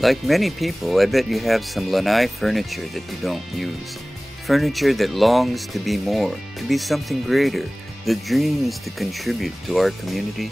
Like many people, I bet you have some lanai furniture that you don't use. Furniture that longs to be more, to be something greater, that dreams to contribute to our community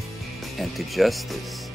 and to justice.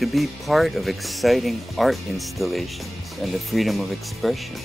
To be part of exciting art installations and the freedom of expression.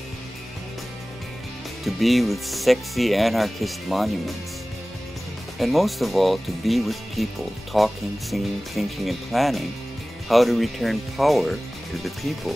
To be with sexy anarchist monuments. And most of all, to be with people talking, singing, thinking, and planning how to return power to the people.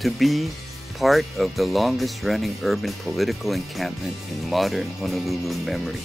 To be part of the longest running urban political encampment in modern Honolulu memory.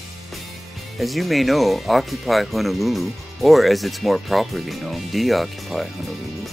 As you may know, Occupy Honolulu, or as it's more properly known, Deoccupy Honolulu,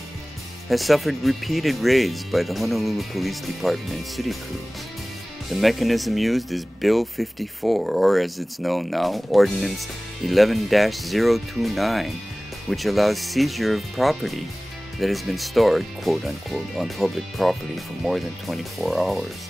has suffered repeated raids by the Honolulu Police Department and city crews. The mechanism used is Bill 54, or as it's known now, Ordinance 11 029, which allows seizure of property that has been stored, quote unquote, on public property for more than 24 hours.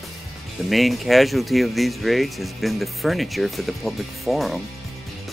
The main casualty of these raids has been the furniture for the public forum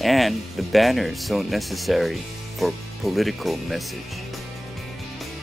and the banners so necessary for political message.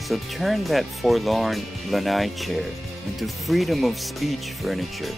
So turn that forlorn lanai chair into freedom of speech furniture.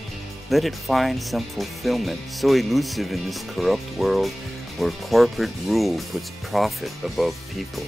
Let it find some fulfillment so elusive in this corrupt world where corporate rule puts profit above people.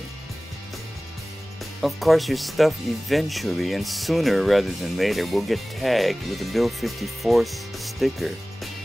Of course, your stuff eventually and sooner rather than later will get tagged with a Bill 54 sticker,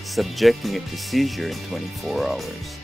subjecting it to seizure in 24 hours.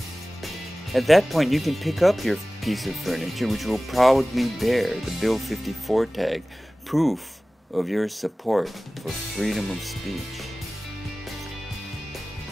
At that point, you can pick up your piece of furniture, which will proudly bear the Bill 54 tag, proof of your support for freedom of speech.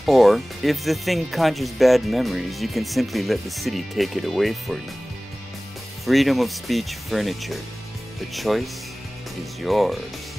Or, if the thing conjures bad memories, you can simply let the city take it away for you. Freedom of speech furniture. The choice is yours.